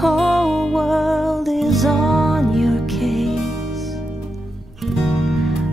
whole world is on your case,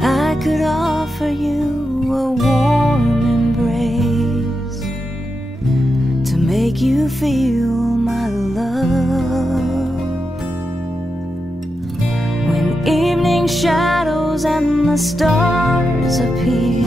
I could offer you a warm embrace to make you feel my love. When evening shadows and the stars appear,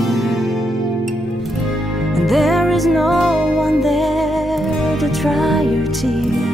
and there is no one there to dry your tears,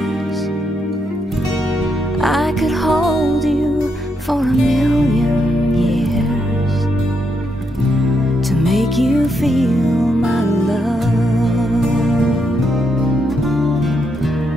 you feel my love.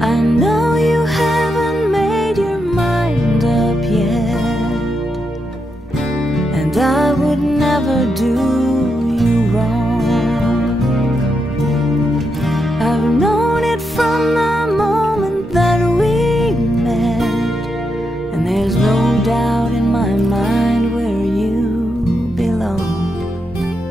I know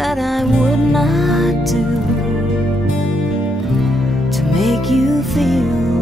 that I would not do to make you feel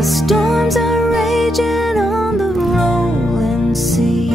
The storms are raging on the rolling sea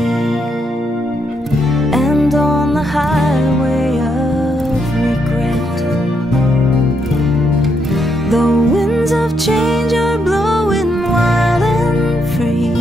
and on the highway of regret. The winds of change are blowing wild and free.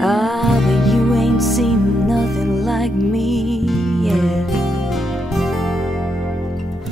Ah, but you ain't seen nothing like me yet.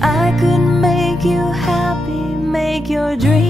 I could make you happy, make your dreams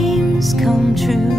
true.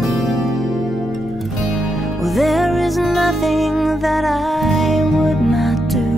Well, there is nothing that I would not do.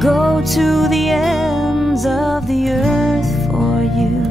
Go to the ends of the earth for you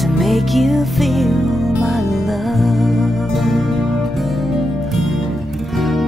to make you feel my love.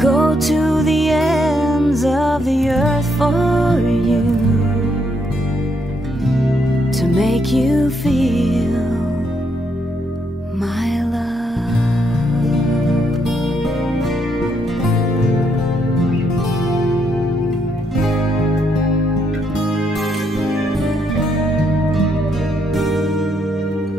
Go to the ends of the earth for make you feel.